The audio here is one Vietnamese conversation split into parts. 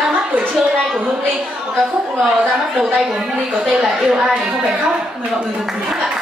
ra mắt buổi trưa nay của Hương Ly. Một ca khúc ờ, ra mắt đầu tay của Hương Ly có tên là Yêu ai để không phải khóc. Mời mọi người cùng thưởng thức ạ.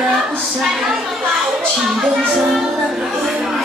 đã sai chỉ đơn giản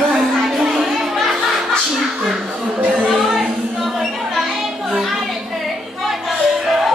lặng yên và chỉ cần không thấy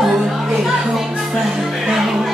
buồn để không phải đau.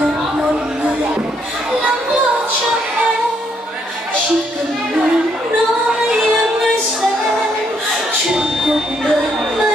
một người lắng lo cho em chỉ cần mình nói em nghe xem, chuyện cuộc đời